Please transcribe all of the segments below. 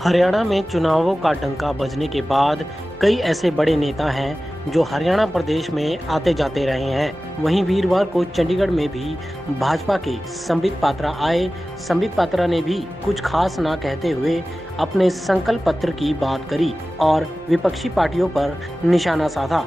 हरियाणा में चुनावों का डंका बजने के बाद कई ऐसे बड़े नेता हैं जो हरियाणा प्रदेश में आते जाते रहे हैं। वहीं वीरवार को चंडीगढ़ में भी भाजपा के संबित पात्रा आए। संबित पात्रा ने भी कुछ खास ना कहते हुए अपने संकल्प पत्र की बात करी और विपक्षी पार्टियों पर निशाना साधा।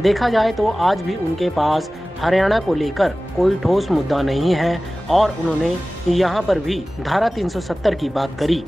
देखा जाए तो आज भी उनके पास हरियाणा को लेकर कोई ठोस मुद्दा नहीं है और उन्होंने यहाँ पर भी धारा 370 की बात करी।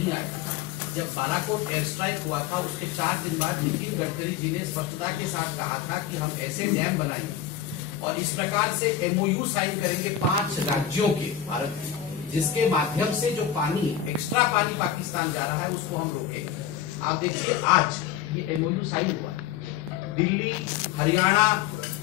नहीं आया जब बालाकोट एयर स्ट्राइक हुआ था, उसके चार दिन बाद नितिन गडकरी जी ने स्पष्टता के साथ कहा था कि हम ऐसे डैम बनाएँगे और इस प्रकार से एमओयू साइन करेंगे पाँच राज्यों के, भारत में जिसके माध्यम से जो पानी एक्स्ट्रा पानी पाकिस्तान जा रहा है, उसको हम रोकेंगे। आप देखिए, आज ये एमओयू साइन हुआ। दिल्ली, हरियाणा,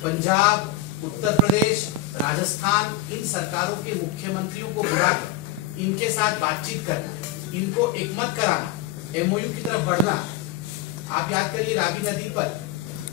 पंजाब, उत्तर प्रदेश, राजस्थान, इन सरकारों के मुख्यमंत्रियों को बुलाकर इनके साथ बातचीत करना इनको एकमत कराना एमओयू की तरफ़ बढ़ना, आप याद करिए रावी नदी पर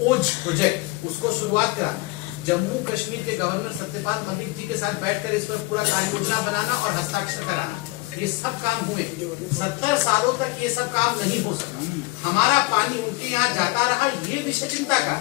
ओज प्रोजेक्ट उसको शुरुआत कराना। जम्मू कश्मीर के गवर्नर सत्यपाल मलिक जी के साथ बैठकर इस पर पूरा कार्य योजना बनाना और हस्ताक्षर कराना। ये सब काम हुए। सत्तर सालों तक ये सब काम नहीं हो सका। हमारा पानी उनके यहाँ जाता रहा, ये विषय चिंता का।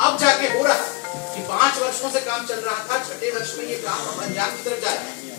अब जाके हो रहा कि पाँच वर्षों से काम चल रहा था, छठे वर्ष में ये काम अब अंजाम की तरफ़ जा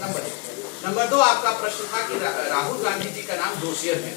नंबर एक। नंबर दो आपका प्रश्न था कि रा, राहुल गांधी जी का नाम दोषियर है।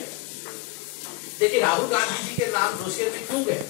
देखिए राहुल गांधी जी के नाम दोषियर में क्यों गए?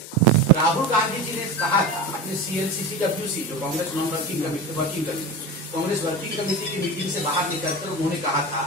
राहुल गांधी जी ने कहा था अपने सीएलसीसी डब्ल्यूसी जो Congress non working committee working committee Congress working committee की मीटिंग से बाहर निकलकर उन्होंने कहा था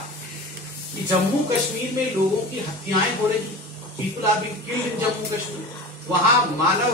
कि जम्मू कश्मीर में लोगों की हत्याएँ हो रही। People are being killed in Jammu Kashmir. वहाँ मानव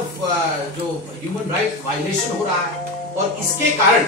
जो ह्यूमन राइट वायलेशन हो रहा है। और इसके कारण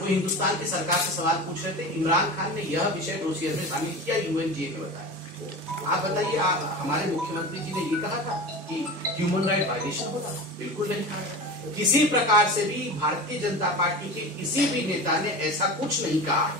वो हिंदुस्तान की सरकार से सवाल पूछ रहे थे, इमरान खान ने यह विषय डोसियर में शामिल किया यूएनजीए में बताया। आप बताइए हमारे मुख्यमंत्री जी ने ये कहा था कि ह्यूमन राइट वायलेशन होता बिल्कुल नहीं कहा किसी प्रकार से भी भारतीय जनता पार्टी के किसी भी नेता ने ऐसा कुछ नहीं कहा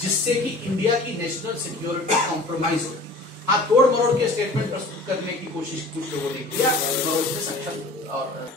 जिससे कि इंडिया की नेशनल सिक्योरिटी कॉम्प्रोमाइज होती हाँ तोड़ मरोड़ के स्टेटमेंट प्रस्तुत करने की कोशिश कुछ लोगों ने किया और उसमें सक्षम और,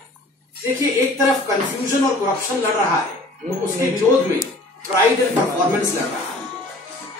देखिए, एक तरफ़ कंफ्यूजन और करप्शन लड़ रहा है। उसके विरोध में प्राइड एंड परफॉर्मेंस लड़ रहा है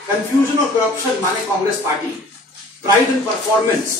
कंफ्यूजन और करप्शन माने Congress party. Pride and performance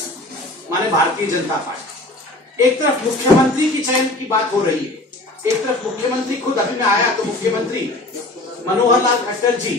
माने भारतीय जनता पार्टी। एक तरफ़ मुख्यमंत्री की चयन की बात हो रही है। एक तरफ़ मुख्यमंत्री खुद अभी मैं आया तो मुख्यमंत्री मनोहर लाल खट्टर जी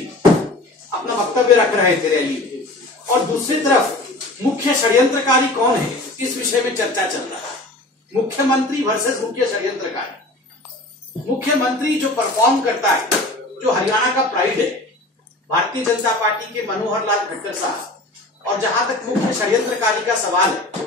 अपना वक्तव्य रख रहे थे रैली में। और दूसरी तरफ़ मुख्य षड्यंत्रकारी कौन है? इस विषय में चर्चा चल रहा है। मुख्यमंत्री वर्सेस मुख्य षड्यंत्रकारी। मुख्यमंत्री जो परफॉर्म करता है, जो हरियाणा का प्राइड है, भारतीय जनता पार्टी के मनोहर लाल खट्टर साहब, और जहाँ तक मुख्य षड्यंत्रकारी का सवाल है,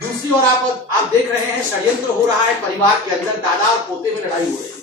दूसरी ओर आप आप देख रहे हैं षड्यंत्र हो रहा है परिवार के अंदर, दादा और पोते में लड़ाई हो रही है।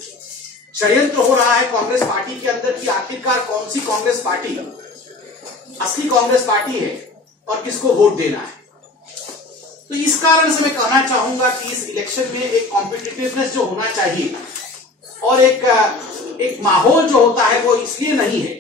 षड्यंत्र हो रहा है कांग्रेस पार्टी के अंदर की आखिरकार कौन सी कांग्रेस पार्टी असली कांग्रेस पार्टी है और किसको वोट देना है? तो इस कारण से मैं कहना चाहूँगा कि इस इलेक्शन में एक कॉम्पिटिटिवनेस जो होना चाहिए और एक एक माहौल जो होता है वो इसलिए नहीं है,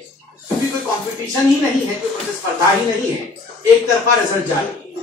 क्योंकि कोई कंपटीशन ही नहीं है, कोई प्रतिस्पर्धा ही नहीं है। एक तरफा रिज़ल्ट जारी।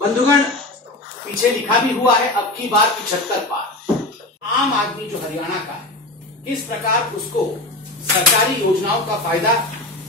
बंधुगण, पीछे लिखा भी हुआ है, अब की बार पिछहत्तर पार। आम आदमी जो हरियाणा का है, किस प्रकार उसको सरकारी योजनाओं का फ़ायदा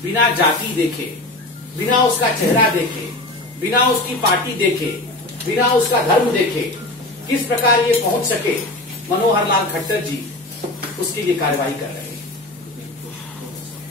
बिना जाति देखे, बिना उसका चेहरा देखे, बिना उसकी पार्टी देखे, बिना उसका धर्म देखे, किस प्रकार ये पहुँच सके? मनोहर लाल खट्टर जी उसकी ये कार्रवाई कर रहे हैं।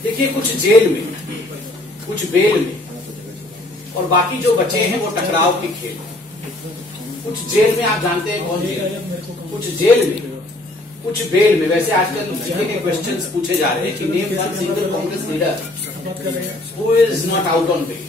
देखिए, कुछ जेल में, कुछ बेल में और बाकी जो बचे हैं वो टकराव के खेल कुछ जेल में आप जानते हैं कौन जेल कुछ जेल में, कुछ बेल में। वैसे आजकल जीके के क्वेश्चंस पूछे जा रहे हैं कि name one single Congress leader who is not out on bail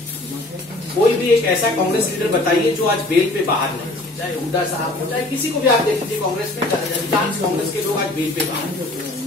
कोई भी एक ऐसा कांग्रेस लीडर बताइए जो आज बेल पे बाहर नहीं। चाहे हुडा साहब हो, चाहे किसी को भी आप देख लीजिए कांग्रेस में अधिकांश कांग्रेस के लोग आज बेल पे बाहर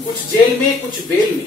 कुछ जेल में, कुछ बेल में।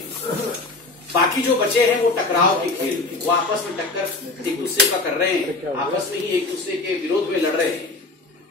बाकी जो बचे हैं, वो टकराव के खेल में। वो आपस में टक्कर एक दूसरे का कर रहे हैं। आपस में ही एक दूसरे के विरोध में लड़ रहे हैं।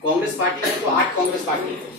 कांग्रेस पार्टी है तो आठ कांग्रेस पार्टी है।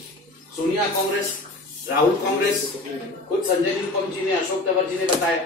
सोनिया कांग्रेस, राहुल कांग्रेस, खुद संजय निरुपम जी ने, अशोक तंवर जी ने बताया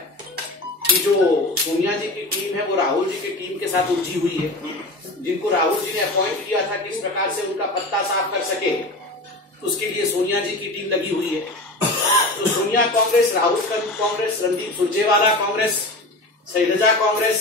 कि जो सोनिया जी की टीम है, वो राहुल जी की टीम के साथ उलझी हुई है। जिनको राहुल जी ने अपॉइंट किया था किस प्रकार से उनका पत्ता साफ़ कर सके उसके लिए सोनिया जी की टीम लगी हुई है। तो सोनिया कांग्रेस, राहुल कांग्रेस, रणदीप सुरजेवाला कांग्रेस, शैलजा कांग्रेस,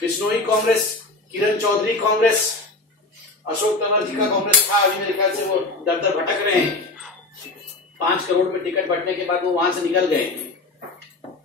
बिश्नोई कांग्रेस, किरण चौधरी कांग्रेस, अशोक तंवर जी का कांग्रेस था, अभी मेरे ख्याल से वो दर दर भटक रहे हैं। पाँच करोड़ में टिकट बटने के बाद वो वहाँ से निकल गए।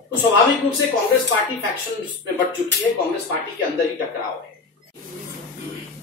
तो स्वाभाविक रूप से कांग्रेस पार्टी फैक्शन में बढ़ चुकी है, कांग्रेस पार्टी के अंदर ही टकराव है।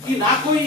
कि ना कोई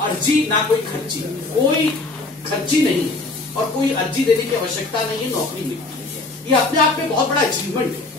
अर्जी, ना कोई खर्ची। कोई खर्ची नहीं और कोई अर्जी देने की आवश्यकता नहीं है, नौकरी मिलती है। ये अपने आप में बहुत बड़ा अचीवमेंट है।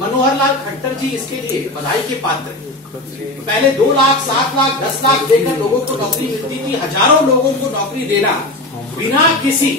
मनोहर लाल खट्टर जी इसके लिए बधाई के पात्र हैं। पहले दो लाख, सात लाख, दस लाख देकर लोगों को नौकरी मिलती थी, हज़ारों लोगों को नौकरी देना बिना किसी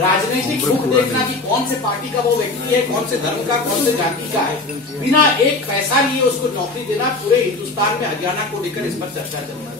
राजनीतिक रुख देखना कि कौन से पार्टी का वो व्यक्ति है कौन से धर्म का कौन से जाति का है। बिना एक पैसा लिए उसको नौकरी देना पूरे हिंदुस्तान में हरियाणा को लेकर इस पर चर्चा चल रहा है।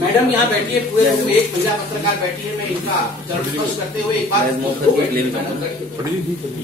मैडम यहाँ बैठी है पूरे रूम में एक महिला पत्रकार बैठी है मैं इनका चरण स्पर्श करते हुए एक बार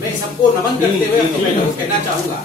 मैं सबको नमन करते हुए कहना चाहूँगा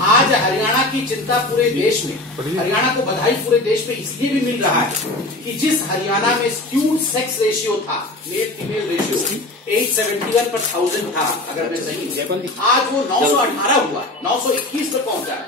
आज हरियाणा की चिंता पूरे देश में हरियाणा को बधाई पूरे देश में इसलिए भी मिल रहा है कि जिस हरियाणा में स्क्यूड सेक्स रेशियो था male female ratio eight seventy one per thousand था अगर मैं सही आज वो नौ सौ अठारह हुआ नौ सौ इक्कीस पर पहुँचा है।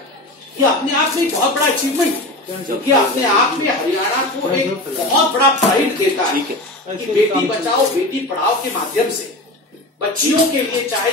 ये अपने आप में बहुत बड़ा अचीवमेंट क्योंकि अपने आप में हरियाणा को एक बहुत बड़ा प्राइड देता है। कि बेटी बचाओ बेटी पढ़ाओ के माध्यम से बच्चियों के लिए चाहे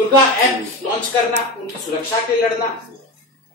दुर्गा ऐप लॉन्च करना उनकी सुरक्षा के लिए लड़ना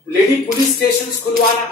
लेडी पुलिस स्टेशन खुलवाना।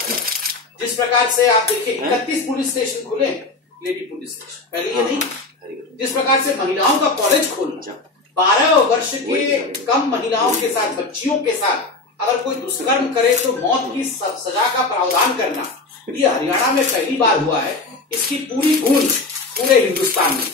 जिस प्रकार से आप देखिए इकतीस पुलिस स्टेशन खुले लेडी पुलिस स्टेशन पहले ये नहीं। जिस प्रकार से महिलाओं का कॉलेज खोलना बारह वर्ष के कम महिलाओं के साथ बच्चियों के साथ अगर कोई दुष्कर्म करे तो मौत की सजा का प्रावधान करना। ये हरियाणा में पहली बार हुआ है। इसकी पूरी गूंज पूरे हिंदुस्तान में।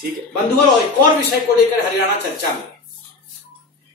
ठीक है। बंधुओं और एक और विषय को लेकर हरियाणा चर्चा में।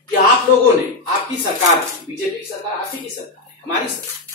कि आप लोगों ने, आपकी सरकार बीजेपी की सरकार, आपकी की सरकार है, हमारी सरकार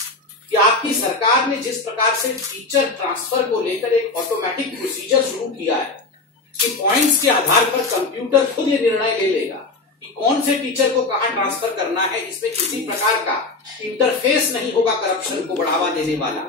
कि आपकी सरकार ने जिस प्रकार से टीचर ट्रांसफ़र को लेकर एक ऑटोमेटिक प्रोसीजर शुरू किया है, कि पॉइंट्स के आधार पर कंप्यूटर खुद ये निर्णय ले लेगा कि कौन से टीचर को कहाँ ट्रांसफ़र करना है, इसमें किसी प्रकार का इंटरफेस नहीं होगा करप्शन को बढ़ावा देने वाला।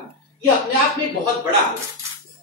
ये अपने आप में बहुत बड़ा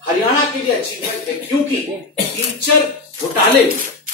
हरियाणा के लिए अचीवमेंट है, क्योंकि टीचर घोटाले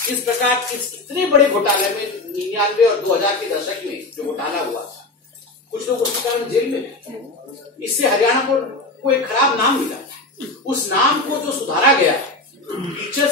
इस प्रकार इस इतने बड़े घोटाले में निन्यानवे और 2000 के दशक में जो घोटाला हुआ था कुछ लोग उसके कारण जेल में गए। इससे हरियाणा को, को एक खराब नाम मिला। उस नाम को जो सुधारा गया टीचर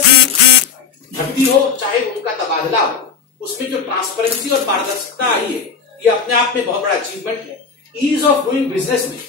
भर्ती हो चाहे उनका तबादला हो उसमें जो ट्रांसपेरेंसी और पारदर्शिता आई है ये अपने आप में बहुत बड़ा अचीवमेंट है। ईज ऑफ़ डूइंग बिज़नेस में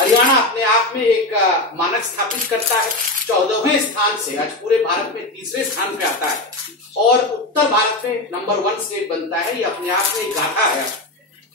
हरियाणा अपने आप में एक मानक स्थापित करता है। चौदहवें स्थान से, आज पूरे भारत में तीसरे स्थान पे आता है। और उत्तर भारत में नंबर वन स्टेट बनता है, ये अपने आप में गाथा है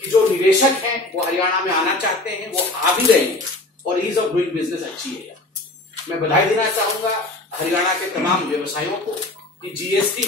कि जो निवेशक हैं, वो हरियाणा में आना चाहते हैं, वो आ भी रहे हैं और ईज ऑफ़ डूइंग बिज़नेस अच्छी है। मैं बधाई देना चाहूँगा हरियाणा के तमाम व्यवसायों को कि जीएसटी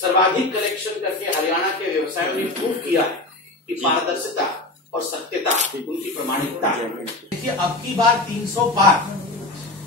सर्वाधिक कलेक्शन करके हरियाणा के व्यवसायों ने प्रूव किया है कि पारदर्शिता और सत्यता उनकी प्रमाणिकता है। देखिए, अब की बार 300 पार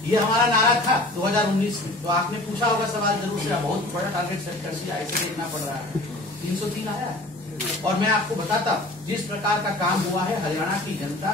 ये हमारा नारा था 2019 में। तो आपने पूछा होगा सवाल ज़रूर से। बहुत बड़ा टारगेट सेट कर दिया ऐसे देखना पड़ रहा है। 303 आया। है और मैं आपको बताता जिस प्रकार का काम हुआ है, हरियाणा की जनता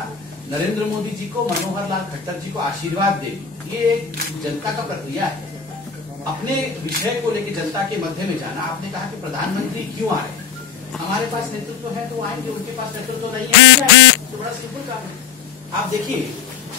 नरेंद्र मोदी जी को, मनोहर लाल खट्टर जी को आशीर्वाद देगी ये एक जनता का प्रक्रिया है। अपने विषय को लेकर जनता के मध्य में जाना। आपने कहा कि प्रधानमंत्री क्यों आ रहे हमारे पास नेतृत्व है तो आएँगे, उनके पास नेतृत्व तो नहीं है। तो बड़ा सिंपल काम है। आप देखिए,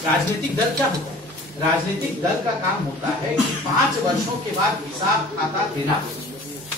राजनीतिक दल क्या होता है राजनीतिक दल का काम होता है कि पाँच वर्षों के बाद हिसाब खाता देना।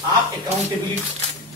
आप अकाउंटेबिलिटी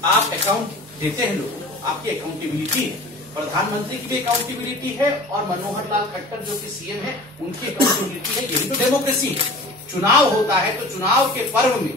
आप अकाउंट देते हैं लोगों आपकी अकाउंटेबिलिटी है। प्रधानमंत्री की भी अकाउंटेबिलिटी है और मनोहर लाल खट्टर जो कि सीएम है, उनकी अकाउंटेबिलिटी है। यही तो डेमोक्रेसी है। चुनाव होता है तो चुनाव के पर्व में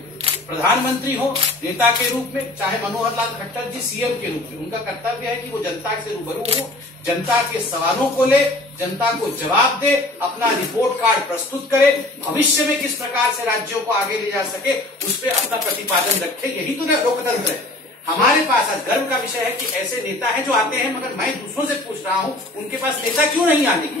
प्रधानमंत्री हो, नेता के रूप में, चाहे मनोहर लाल खट्टर जी सीएम के रूप में, उनका कर्तव्य है कि वो जनता से रूबरू हो, जनता के सवालों को ले, जनता को जवाब दे, अपना रिपोर्ट कार्ड प्रस्तुत करे, भविष्य में किस प्रकार से राज्यों को आगे ले जा सके, उस पर अपना प्रतिपादन रखे, यही तो लोकतंत्र है। हमारे पास आज गर्व का विषय है कि ऐसे नेता हैं जो आते हैं, मगर मैं दूसरों से पूछ रहा हूँ, उनके पास नेता क्यों नहीं आने की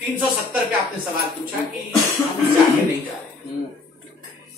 तीन सौ सत्तर पे आपने सवाल पूछा कि हम आगे नहीं जा रहे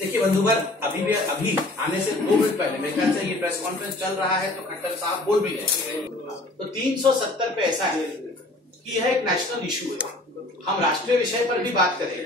देखिए बंधुवर, अभी भी, अभी आने से दो मिनट पहले, मेरे ख्याल से ये प्रेस कॉन्फ्रेंस चल रहा है तो खट्टर साहब बोल भी गए तो 370 पे ऐसा है कि यह एक नेशनल इशू है। हम राष्ट्रीय विषय पर भी बात करेंगे।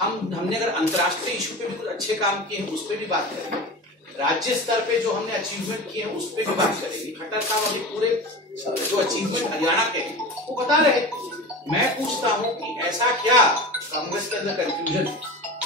हम, हमने अगर अंतर्राष्ट्रीय इशू पे भी कुछ अच्छे काम किए हैं, उस पर भी बात करेंगे। राज्य स्तर पे जो हमने अचीवमेंट किए हैं, उस पर भी बात करेंगे। खट्टर साहब अभी पूरे जो अचीवमेंट हरियाणा के हैं, वो बता रहे मैं पूछता हूँ कि ऐसा क्या कांग्रेस के अंदर कंफ्यूजन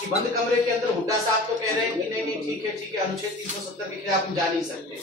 कि बंद कमरे के अंदर हुड्डा साहब तो कह रहे हैं कि नहीं नहीं, ठीक है ठीक है, अनुच्छेद तीन सौ सत्तर के खिलाफ हम जा नहीं सकते।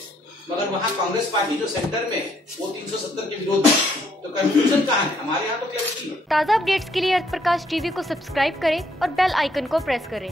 मगर वहाँ कांग्रेस पार्टी जो सेंटर में है वो तीन सौ सत्तर के विरोध में तो कंफ्यूजन कहाँ है? हमारे यहाँ तो क्लैरिटी है ताज़ा अपडेट्स के लिए अर्थ प्रकाश टीवी को सब्सक्राइब करें और बेल आइकन को प्रेस करें।